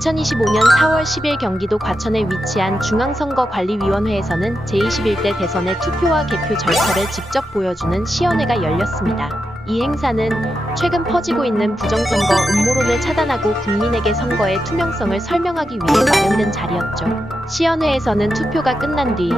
2025년 4월 10일 경기도 과천에 위치한 중앙선거관리위원회에서는 제21대 대선의 투표와 개표 절차를 직접 보여주는 시연회가 열렸습니다. 이 행사는 최근 퍼지고 있는 부정선거 음모론을 차단하고 국민에게 선거의 투명성을 설명하기 위해 마련된 자리였죠. 시연회에서는 투표가 끝난 뒤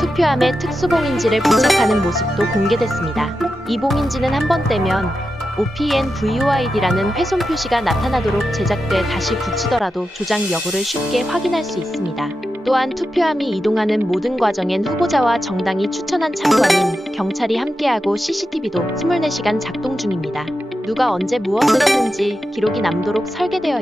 투표함에 특수봉인지를 부착하는 모습도 공개됐습니다. 이 봉인지는 한 번 떼면 OPN VOID라는 훼손 표시가 나타나도록 제작돼 다시 붙이더라도 조작 여부를 쉽게 확인할 수 있습니다. 또한 투표함이 이동하는 모든 과정엔 후보자와 정당이 추천한 참관인, 경찰이 함께하고 CCTV도 24시간 작동 중입니다. 누가 언제 무엇을 했는지 기록이 남도록 설계되어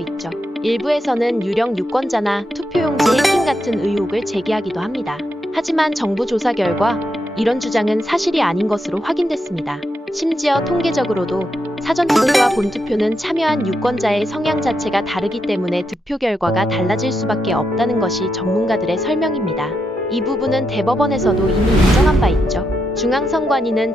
있죠. 일부에서는 유령 유권자나 투표용지 해킹 같은 의혹을 제기하기도 합니다. 하지만 정부 조사 결과 이런 주장은 사실이 아닌 것으로 확인됐습니다. 심지어 통계적으로도 사전 투표와 본 투표는 참여한 유권자의 성향 자체가 다르기 때문에 득표 결과가 달라질 수밖에 없다는 것이 전문가들의 설명입니다. 이 부분은 대법원에서도 이미 인정한 바 있죠. 중앙선관위는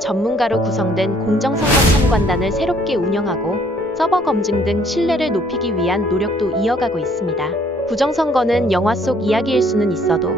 전문가로 구성된 공정선거 참관단을 새롭게 운영하고 서버 검증 등 신뢰를 높이기 위한 노력도 이어가고 있습니다. 부정선거는 영화 속 이야기일 수는 있어도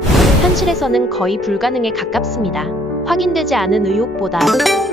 현실에서는 거의 불가능에 가깝습니다. 확인되지 않은 의혹보다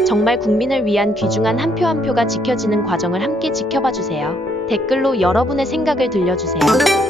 정말 국민을 위한 귀중한 한표한 표가 지켜지는 과정을 함께 지켜봐 주세요. 댓글로 여러분의 생각을 들려주세요.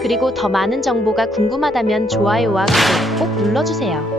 그리고 더 많은 정보가 궁금하다면 좋아요와 구독 꼭 눌러주세요.